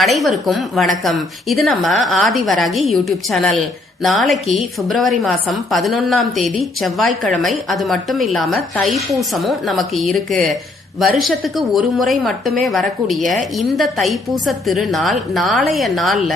அனைவருக்கும் வணக்கம். இது நம்ம ஆதிவராகி யூடியூப் சேனல். நாளைக்கு பிப்ரவரி மாசம் பதினொன்னாம் தேதி செவ்வாய்க்கிழமை. அது மட்டும் இல்லாம தைப்பூசமும் நமக்கு இருக்கு. வருஷத்துக்கு ஒரு முறை மட்டுமே வரக்கூடிய இந்த தைப்பூச திருநாள் நாளைய நாள்ல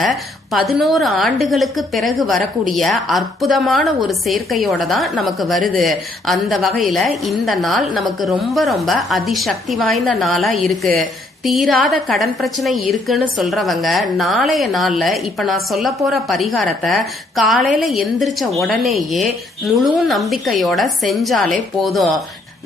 பதினோரு ஆண்டுகளுக்கு பிறகு வரக்கூடிய அற்புதமான ஒரு சேர்க்கையோட தான் நமக்கு வருது. அந்த வகையில இந்த நாள் நமக்கு ரொம்ப ரொம்ப அதிசக்தி வாய்ந்த நாளா இருக்கு. தீராத கடன் பிரச்சனை இருக்குன்னு சொல்றவங்க நாளைய நாள்ல இப்ப நான் சொல்ல போற பரிகாரத்தை காலையில எந்திரிச்ச உடனேயே முழு நம்பிக்கையோட செஞ்சாலே போதும்.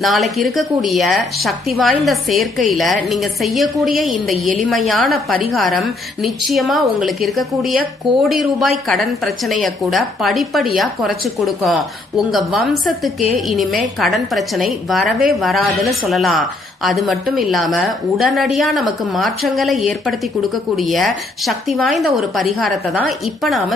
நாளைக்கு இருக்கக்கூடிய சக்தி வாய்ந்த சேர்க்கையில நீங்க செய்யக்கூடிய இந்த எளிமையான பரிகாரம் நிச்சயமா உங்களுக்கு இருக்கக்கூடிய கோடி ரூபாய் கடன் பிரச்சனைய கூட படிப்படியா குறைச்சு கொடுக்கும். உங்க வம்சத்துக்கே இனிமே கடன் பிரச்சனை வரவே வராதுன்னு சொல்லலாம். அது மட்டும் இல்லாம உடனடியா நமக்கு மாற்றங்களை ஏற்படுத்தி கொடுக்கக்கூடிய சக்தி வாய்ந்த ஒரு பரிகாரத்தை தான் இப்ப நாம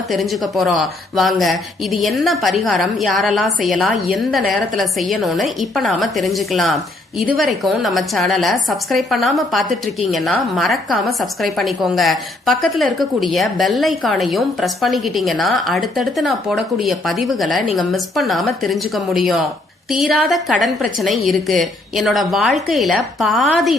தெரிஞ்சுக்க போறோம். வாங்க இது என்ன பரிகாரம்? யாரெல்லாம் செய்யலாம்? எந்த நேரத்துல செய்யணும்னு இப்ப நாம தெரிஞ்சுக்கலாம். இதுவரைக்கும் நம்ம சேனலை சப்ஸ்கிரைப் பண்ணாம பாத்துட்டு இருக்கீங்கன்னா மறக்காம சப்ஸ்கிரைப் பண்ணிக்கோங்க. பக்கத்துல இருக்கக்கூடிய பெல் ஐக்கானையும் பிரஸ் பண்ணிக்கிட்டீங்கன்னா அடுத்தடுத்து நான் போடக்கூடிய பதிவுகளை நீங்க மிஸ் பண்ணாம தெரிஞ்சுக்க முடியும். தீராத கடன் பிரச்சனை இருக்கு. என்னோட வாழ்க்கையில பாதி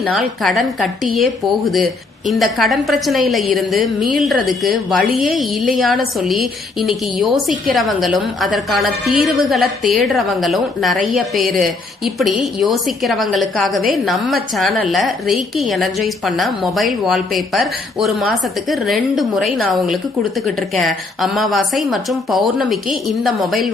நாள் கடன் கட்டியே போகுது. இந்த கடன் பிரச்சனையில இருந்து மீள்றதுக்கு வழியே இல்லையான்னு சொல்லி இன்னைக்கு யோசிக்கிறவங்களும் அதற்கான தீர்வுகளை தேடுறவங்களும் நிறைய பேரு. இப்படி யோசிக்கிறவங்களுக்காகவே நம்ம சேனல்ல ரெய்கி எனர்ஜைஸ் பண்ண மொபைல் வால்பேப்பர் ஒரு மாசத்துக்கு ரெண்டு முறை நான் உங்களுக்கு கொடுத்துக்கிட்டு இருக்கேன். அமாவாசை மற்றும் பௌர்ணமிக்கு இந்த மொபைல்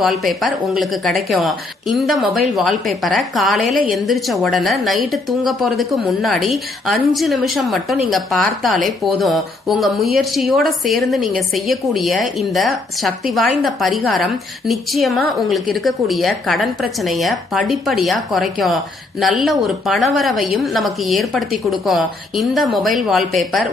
வால்பேப்பர் உங்களுக்கு கிடைக்கும். இந்த மொபைல் வால்பேப்பரை காலையில எந்திரிச்ச உடனே நைட்டு தூங்க போறதுக்கு முன்னாடி அஞ்சு நிமிஷம் மட்டும் நீங்க பார்த்தாலே போதும். உங்க முயற்சியோட சேர்ந்து நீங்க செய்யக்கூடிய இந்த சக்தி வாய்ந்த பரிகாரம் நிச்சயமா உங்களுக்கு இருக்கக்கூடிய கடன் பிரச்சனைய படிப்படியா குறைக்கும். நல்ல ஒரு பணவரவையும் நமக்கு ஏற்படுத்தி கொடுக்கும். இந்த மொபைல் வால்பேப்பர்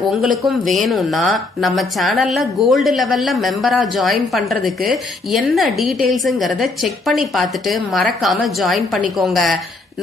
உங்களுக்கும் வேணும்னா நம்ம சேனல்ல கோல்டு லெவல்ல மெம்பரா ஜாயின் பண்றதுக்கு என்ன டீடைல்ஸ்ங்கிறத செக் பண்ணி பார்த்துட்டு மறக்காம ஜாயின் பண்ணிக்கோங்க.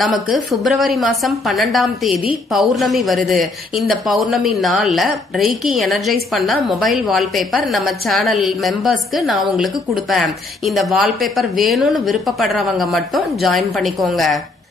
நமக்கு பிப்ரவரி மாசம் பன்னெண்டாம் தேதி பௌர்ணமி வருது. இந்த பௌர்ணமி நாள்ல ரெய்கி எனர்ஜைஸ் பண்ண மொபைல் வால்பேப்பர் நம்ம சேனல் மெம்பர்ஸ்க்கு நான் உங்களுக்கு கொடுப்பேன். இந்த வால்பேப்பர் வேணும்னு விருப்பப்படுறவங்க மட்டும் ஜாயின் பண்ணிக்கோங்க.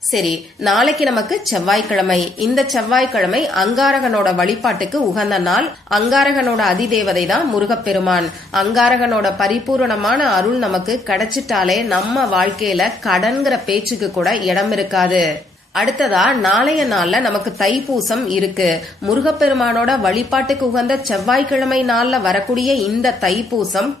சரி நாளைக்கு நமக்கு செவ்வாய்க்கிழமை. இந்த செவ்வாய்க்கிழமை அங்காரகனோட வழிபாட்டுக்கு உகந்த நாள். அங்காரகனோட அதிதேவதை தான் முருகப்பெருமான். அங்காரகனோட பரிபூரணமான அருள் நமக்கு கிடைச்சிட்டாலே நம்ம வாழ்க்கையில கடன்கிற பேச்சுக்கு கூட இடம் இருக்காது. அடுத்ததா நாளைய நாள்ல நமக்கு தைப்பூசம் இருக்கு. முருகப்பெருமானோட வழிபாட்டுக்கு உகந்த செவ்வாய்க்கிழமை நாள்ல வரக்கூடிய இந்த தைப்பூசம்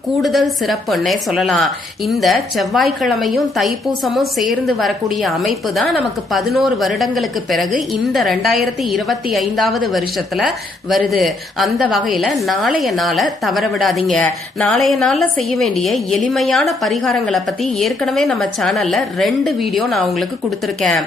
கூடுதல் சிறப்புன்னே சொல்லலாம். இந்த செவ்வாய்க்கிழமையும் தைப்பூசமும் சேர்ந்து வரக்கூடிய அமைப்பு தான் நமக்கு பதினோரு வருடங்களுக்கு பிறகு இந்த ரெண்டாயிரத்தி இருபத்தி ஐந்தாவது வருஷத்துல வருது. அந்த வகையில நாளைய நாளை தவற விடாதீங்க. நாளைய நாள்ல செய்ய வேண்டிய எளிமையான பரிகாரங்களை பத்தி ஏற்கனவே நம்ம சேனல்ல ரெண்டு வீடியோ நான் உங்களுக்கு கொடுத்திருக்கேன்.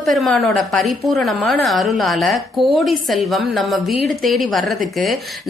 முருகப்பெருமானோட பரிபூரணமான அருளால கோடி செல்வம் நம்ம வீடு தேடி வர்றதுக்கு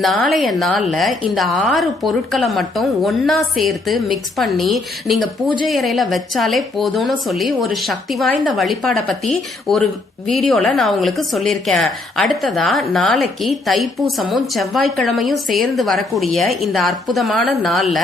நாளைய நாள்ல இந்த ஆறு பொருட்களை மட்டும் ஒன்னா சேர்த்து மிக்ஸ் பண்ணி நீங்க பூஜை அறையில வச்சாலே போதும்னு சொல்லி ஒரு சக்தி வாய்ந்த வழிபாடை பத்தி ஒரு வீடியோல நான் உங்களுக்கு சொல்லியிருக்கேன். அடுத்ததா நாளைக்கு தைப்பூசமும் செவ்வாய்க்கிழமையும் சேர்ந்து வரக்கூடிய இந்த அற்புதமான நாள்ல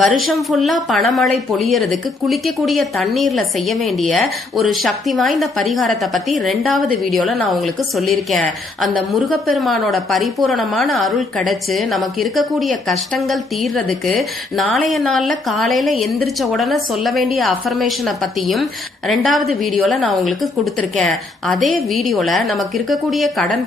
வருஷம் ஃபுல்லா பணமழை பொழியறதுக்கு குளிக்கக்கூடிய தண்ணீர்ல செய்ய வேண்டிய ஒரு சக்தி வாய்ந்த பரிகாரத்தை பத்தி ரெண்டாவது வீடியோல நான் உங்களுக்கு சொல்லியிருக்கேன். அந்த முருகப்பெருமானோட பரிபூரணமான அருள் கிடைச்சு நமக்கு இருக்கக்கூடிய கஷ்டங்கள் தீர்றதுக்கு நாளைய நாள்ல காலையில எந்திரிச்ச உடனே சொல்ல வேண்டிய அஃபர்மேஷனை பத்தியும் ரெண்டாவது வீடியோல நான் உங்களுக்கு கொடுத்திருக்கேன். அதே வீடியோல நமக்கு இருக்கக்கூடிய கடன்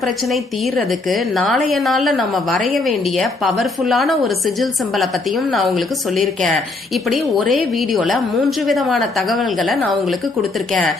பிரச்சனை தீர்றதுக்கு நாளைய நாள்ல நம்ம வரைய வேண்டிய பவர்ஃபுல்லான ஒரு சிஜில் சிம்பலை பத்தியும் நான் உங்களுக்கு சொல்லி சொல்லியிருக்கேன். இப்படி ஒரே வீடியோல மூன்று விதமான தகவல்களை நான் உங்களுக்கு கொடுத்திருக்கேன்.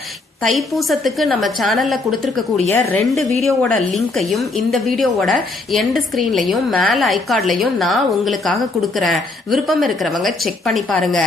தைப்பூசத்துக்கு நம்ம சேனல்ல கொடுத்திருக்கக்கூடிய ரெண்டு வீடியோவோட லிங்கையும் இந்த வீடியோவோட எண்ட் ஸ்கிரீன்லையும் மேல ஐகார்ட்லையும் நான் உங்களுக்காக கொடுக்கறேன். விருப்பம் இருக்கிறவங்க செக் பண்ணி பாருங்க.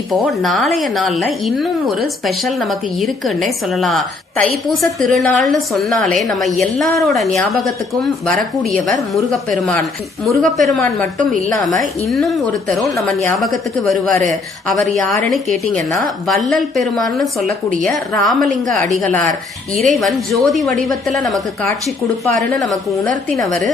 இப்போ நாளைய நாள்ல இன்னும் ஒரு ஸ்பெஷல் நமக்கு இருக்குன்னே சொல்லலாம். தைப்பூச திருநாள்னு சொன்னாலே நம்ம எல்லாரோட ஞாபகத்துக்கும் வரக்கூடியவர் முருகப்பெருமான். முருகப்பெருமான் மட்டும் இல்லாம இன்னும் ஒருத்தரும் நம்ம ஞாபகத்துக்கு வருவாரு. அவர் யாருன்னு கேட்டீங்கன்னா வள்ளல் பெருமான்னு சொல்லக்கூடிய ராமலிங்க அடிகளார். இறைவன் ஜோதி வடிவத்துல நமக்கு காட்சி கொடுப்பாருன்னு நமக்கு உணர்த்தினவர்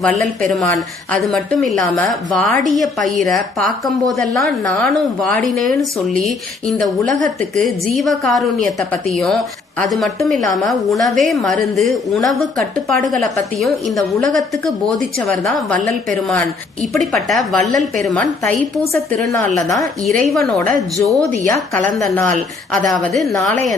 வள்ளல் பெருமான். அது மட்டும் இல்லாம வாடிய பயிரை பார்க்கும் போதெல்லாம் நானும் வாடினேன்னு சொல்லி இந்த உலகத்துக்கு ஜீவகாருண்யத்தை பத்தியும் அது மட்டும் இல்லாம உணவே மருந்து உணவு கட்டுப்பாடுகளை பத்தியும் இந்த உலகத்துக்கு போதிச்சவர் தான் வள்ளல் பெருமான். இப்படிப்பட்ட வள்ளல் பெருமான் தைப்பூச திருநாள்ல தான் இறைவனோட ஜோதியா கலந்த நாள். அதாவது நாளைய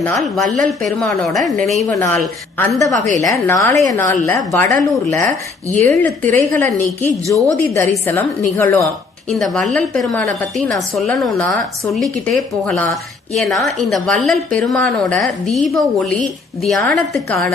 நாள் வள்ளல் பெருமானோட நினைவு நாள். அந்த வகையில நாளைய நாள்ல வடலூர்ல ஏழு திரைகளை நீக்கி ஜோதி தரிசனம் நிகழும். இந்த வள்ளல் பெருமானை பத்தி நான் சொல்லணும்னா சொல்லிக்கிட்டே போகலாம். ஏன்னா இந்த வள்ளல் பெருமானோட தீப ஒளி தியானத்துக்கான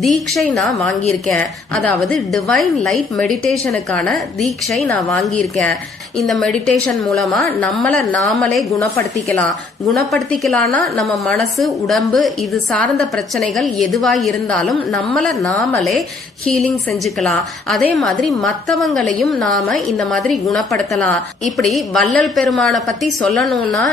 தீட்சை நான் வாங்கியிருக்கேன். அதாவது டிவைன் லைட் மெடிடேஷனுக்கான தீட்சை நான் வாங்கியிருக்கேன். இந்த மெடிடேஷன் மூலமா நம்மள நாமளே குணப்படுத்திக்கலாம். குணப்படுத்திக்கலாம்னா நம்ம மனசு உடம்பு இது சார்ந்த பிரச்சனைகள் எதுவா இருந்தாலும் நம்மள நாமளே ஹீலிங் செஞ்சுக்கலாம். அதே மாதிரி மத்தவங்களையும் நாம இந்த மாதிரி குணப்படுத்தலாம். இப்படி வள்ளல் பெருமானை பத்தி சொல்லணும்னா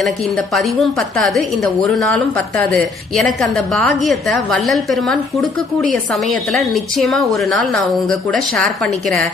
எனக்கு இந்த பதிவும் பத்தாது இந்த ஒரு நாளும் பத்தாது. எனக்கு அந்த பாகியத்தை வள்ளல் பெருமான் கொடுக்க வரக்கூடிய சமயத்துல நிச்சயமா ஒரு நாள் நான் உங்க கூட ஷேர் பண்ணிக்கிறேன்.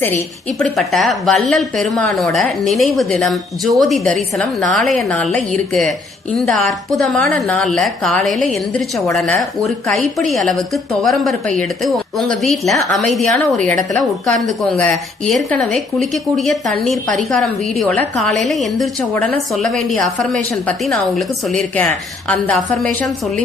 சரி இப்படிப்பட்ட வள்ளல் பெருமானோட நினைவு தினம் ஜோதி தரிசனம் நாளைய நாள்ல இருக்கு. இந்த அற்புதமான நாள்ல காலையில எந்திரிச்ச உடனே ஒரு கைப்பிடி அளவுக்கு துவரம்பருப்பை எடுத்து உங்க- வீட்டுல அமைதியான ஒரு இடத்துல உட்கார்ந்துக்கோங்க. ஏற்கனவே குளிக்கக்கூடிய தண்ணீர் பரிகாரம் வீடியோல காலையில எந்திரிச்ச உடனே சொல்ல வேண்டிய அஃபர்மேஷன் பத்தி நான் உங்களுக்கு சொல்லியிருக்கேன். அந்த அஃபர்மேஷன் சொல்லி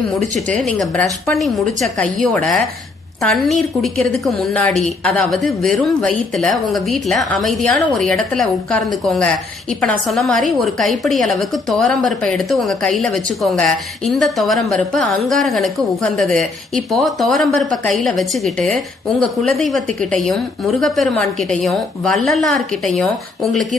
முடிச்சிட்டு நீங்க பிரஷ் பண்ணி முடிச்ச கையோட தண்ணீர் குடிக்கிறதுக்கு முன்னாடி அதாவது வெறும் வயிற்றுல உங்க வீட்டுல அமைதியான ஒரு இடத்துல உட்கார்ந்துக்கோங்க. இப்ப நான் சொன்ன மாதிரி ஒரு கைப்பிடி அளவுக்கு துவரம்பருப்பை எடுத்து உங்க கையில வச்சுக்கோங்க. இந்த துவரம்பருப்பு அங்காரகனுக்கு உகந்தது. இப்போ துவரம்பருப்பை கையில வச்சுக்கிட்டு உங்க குலதெய்வத்துக்கிட்டையும் முருகப்பெருமான் கிட்டையும் வள்ளலார் கிட்டையும் உங்களுக்கு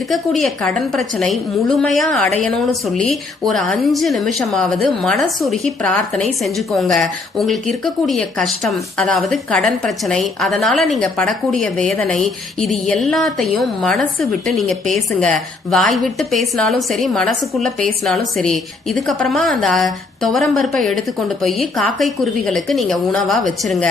இருக்கக்கூடிய கடன் பிரச்சனை முழுமையா அடையணும்னு சொல்லி ஒரு அஞ்சு நிமிஷமாவது மனசுருகி பிரார்த்தனை செஞ்சுக்கோங்க. உங்களுக்கு இருக்கக்கூடிய கஷ்டம் அதாவது கடன் பிரச்சனை அதனால நீங்க படக்கூடிய வேதனை இது எல்லாத்தையும் மனசு விட்டு நீங்க பேசுங்க. வாய் விட்டு பேசினாலும் சரி மனசுக்குள்ள பேசினாலும் சரி. இதுக்கப்புறமா அந்த துவரம்பருப்பை எடுத்து கொண்டு போய் காக்கை குருவிகளுக்கு நீங்க உணவா வச்சிருங்க.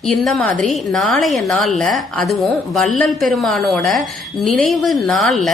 இந்த மாதிரி நாளைய நாள்ல அதுவும் வள்ளல் பெருமானோட நினைவு நாள்ல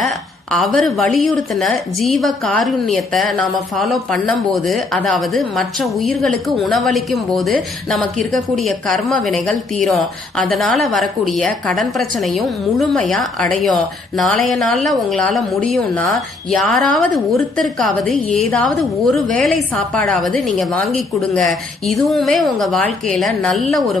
அவர் வலியுறுத்தின ஜீவ காருண்யத்தை நாம ஃபாலோ பண்ணும்போது அதாவது மற்ற உயிர்களுக்கு உணவளிக்கும் போது நமக்கு இருக்கக்கூடிய கர்ம வினைகள் தீரும். அதனால வரக்கூடிய கடன் பிரச்சனையும் முழுமையா அடையும். நாளைய நாள்ல உங்களால முடியும்னா யாராவது ஒருத்தருக்காவது ஏதாவது ஒரு வேலை சாப்பாடாவது நீங்க வாங்கி கொடுங்க. இதுவுமே உங்க வாழ்க்கையில நல்ல ஒரு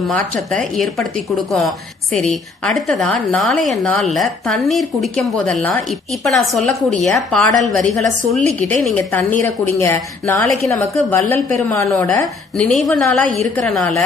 மாற்றத்தை ஏற்படுத்தி கொடுக்கும். சரி அடுத்ததா நாளைய நாள்ல தண்ணீர் குடிக்கும் போதெல்லாம் இப்- இப்ப நான் சொல்லக்கூடிய பாடல் வரிகளை சொல்லிக்கிட்டே நீங்க தண்ணீரை குடிங்க. நாளைக்கு நமக்கு வள்ளல் பெருமானோட நினைவு நாளா இருக்கிறனால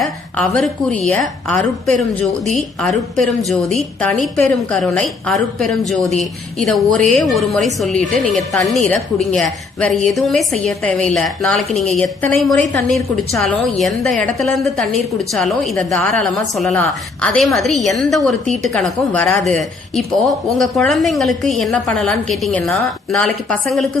அவருக்குரிய அருட்பெரும் ஜோதி அருட்பெரும் ஜோதி தனிப்பெரும் கருணை அருட்பெரும் ஜோதி. இத ஒரே ஒரு முறை சொல்லிட்டு நீங்க தண்ணீரை குடிங்க. வேற எதுவுமே செய்ய தேவையில்லை. நாளைக்கு நீங்க எத்தனை முறை தண்ணீர் குடிச்சாலும் எந்த இடத்துல இருந்து தண்ணீர் குடிச்சாலும் இத தாராளமா சொல்லலாம். அதே மாதிரி எந்த ஒரு தீட்டு கணக்கும் வராது. இப்போ உங்க குழந்தைங்களுக்கு என்ன பண்ணலாம்? பண்ணலாம்னு கேட்டீங்கன்னா நாளைக்கு பசங்களுக்கு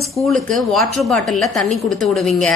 ஸ்கூலுக்கு வாட்டர் பாட்டில்ல தண்ணி கொடுத்து விடுவீங்க.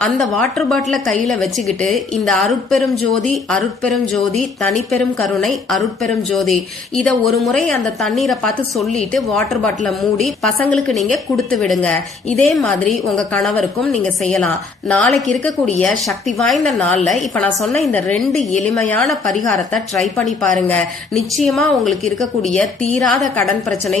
அந்த வாட்டர் பாட்டில கையில வச்சுக்கிட்டு இந்த அருட்பெரும் ஜோதி அருட்பெரும் ஜோதி தனிப்பெரும் கருணை அருட்பெரும் ஜோதி. இத ஒரு முறை அந்த தண்ணீரை பார்த்து சொல்லிட்டு வாட்டர் பாட்டில மூடி பசங்களுக்கு நீங்க கொடுத்து விடுங்க. இதே மாதிரி உங்க கணவருக்கும் நீங்க செய்யலாம். நாளைக்கு இருக்கக்கூடிய சக்தி வாய்ந்த நாள்ல இப்ப நான் சொன்ன இந்த ரெண்டு எளிமையான பரிகாரத்தை ட்ரை பண்ணி பாருங்க. நிச்சயமா உங்களுக்கு இருக்கக்கூடிய தீராத கடன் பிரச்சனை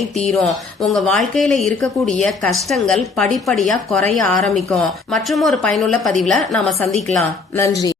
தீரும். உங்க வாழ்க்கையில இருக்கக்கூடிய கஷ்டங்கள் படிப்படியா குறைய ஆரம்பிக்கும். மற்றும் ஒரு பயனுள்ள பதிவுல நாம சந்திக்கலாம். நன்றி.